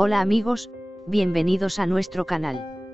Hola amigos, bienvenidos a nuestro canal.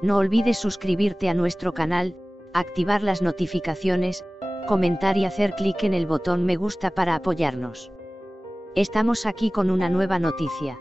No olvides suscribirte a nuestro canal, activar las notificaciones, comentar y hacer clic en el botón me gusta para apoyarnos. Estamos aquí con una nueva noticia.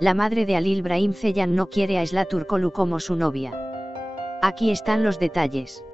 La madre de Alil Brahim Zeyan no quiere a Turkolu como su novia. Aquí están los detalles.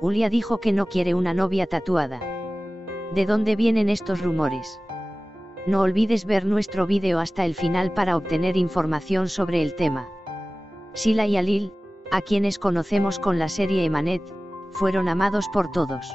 Ulia dijo que no quiere una novia tatuada. ¿De dónde vienen estos rumores? No olvides ver nuestro vídeo hasta el final para obtener información sobre el tema. Sila y Alil, a quienes conocemos con la serie Emanet, fueron amados por todos.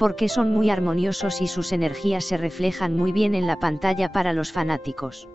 Porque son muy armoniosos y sus energías se reflejan muy bien en la pantalla para los fanáticos.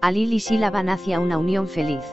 Alil y Sila van hacia una unión feliz.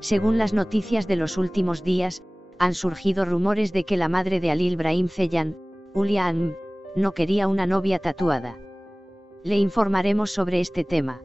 Según las noticias de los últimos días, han surgido rumores de que la madre de Alil Brahim Zeyan, Ulian, no quería una novia tatuada. Le informaremos sobre este tema.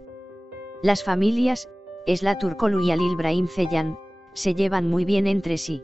Las familias, Esla Turkolu y Alil Brahim Zeyan, se llevan muy bien entre sí.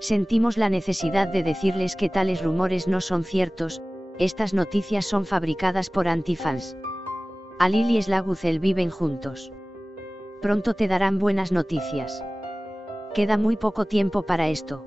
Sentimos la necesidad de decirles que tales rumores no son ciertos, estas noticias son fabricadas por antifans. Alil y Esla Guzel viven juntos. Pronto te darán buenas noticias. Queda muy poco tiempo para esto.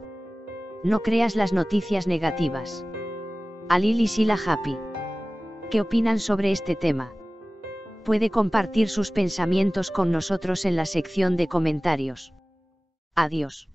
No creas las noticias negativas. Alil y Sila Happy. ¿Qué opinan sobre este tema? Puede compartir sus pensamientos con nosotros en la sección de comentarios. Adiós.